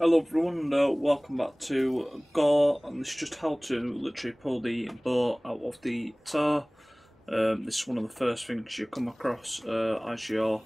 Hello everyone uh, welcome back to Gore and this is just how to literally pull the boat out of the tar. Um, this is one of the first things you come across uh, as you're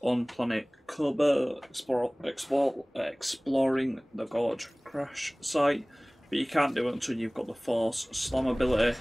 on planet Koboh explore, explore, exploring the Gorge crash site but you can't do it until you've got the force slam ability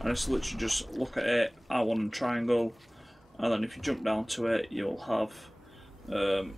and it's literally just look at it, R1 and triangle and then if you jump down to it you'll have um,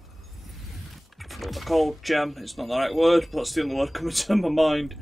what called, gem, it's not the right word, but that's the only word coming to my mind,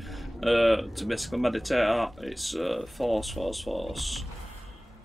uh, to basically meditate at. It's uh, force, force, force.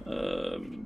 Um,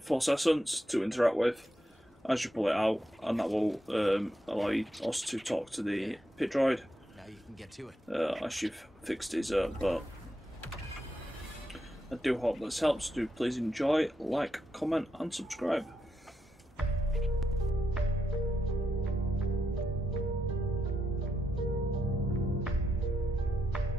force essence to interact with as you pull it out, and that will um, allow us to talk to the pit droid Now you can get to it. uh, as you've fixed his uh, butt. I do hope this helps. Do please enjoy, like, comment, and subscribe.